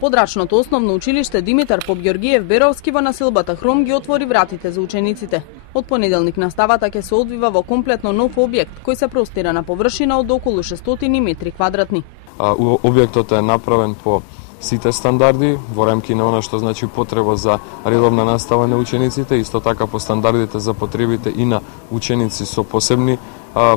Подрачното основно училиште Димитар Попгеоргиев Беровски во населбата Хром ги отвори вратите за учениците. Од понеделник наставата ќе се одвива во комплетно нов објект кој се простира на површина од околу 600 метри квадратни. А, објектот е направен по сите стандарди во рамки на она што значи потреба за редовна настава на учениците, исто така по стандардите за потребите и на ученици со посебни а,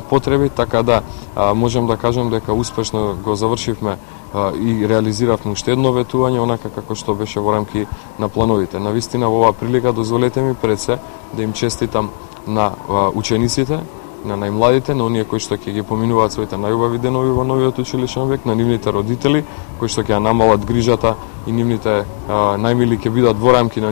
потреби, така да а, можем да кажем дека успешно го завршивме а, и реализиравме уште едно ветување, онака како што беше во рамки на плановите. На вистина во оваа прилика дозволете ми пред се да им честитам на учениците, на најмладите, на оние кои што ќе ги поминуваат своите најубави денови во новиот училишен век, на нивните родители кои што ќе намалат грижата и нивните а, најмили ќе бидат во рамки на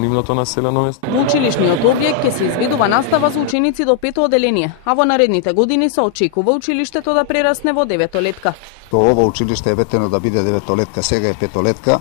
нивното населено место. Во училишниот објект ќе се изведува настава за ученици до пето оделение, а во наредните години се очекува училиштето да прерасне во деветолетка. То ова училиште е ветено да биде деветолетка, сега е петолетка.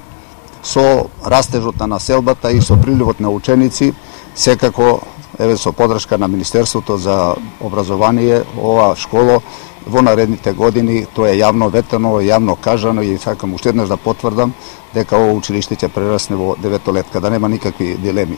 Со растежот на населбата и со приливот на ученици, секако еве со подршка на Министерството за образование, ова школо во наредните години, тоа е јавно ветено, јавно кажано и сакам уште еднаш да потврдам дека ова училиште ќе прерасне во деветолетка, да нема никакви дилеми.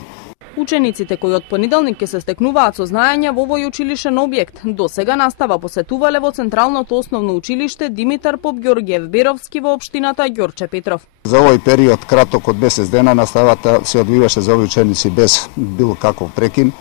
Учениците кои од понеделник ќе се стекнуваат со знаења во овој училишен објект, до сега настава посетувале во Централното основно училиште Димитар Поп Георгиев Беровски во општината Ѓорче Петров. За овој период краток од месец дена наставата се одвиваше за овој ученици без било каков прекин.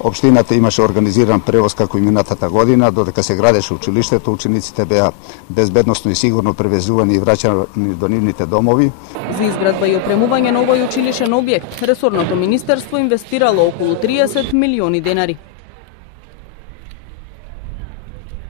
Обштината имаше организиран превоз како и минатата година, додека се градеше училиштето, учениците беа безбедносно и сигурно превезувани и враќани до нивните домови. За изградба и опремување на овој училишен објект, ресорното министерство инвестирало околу 30 милиони денари.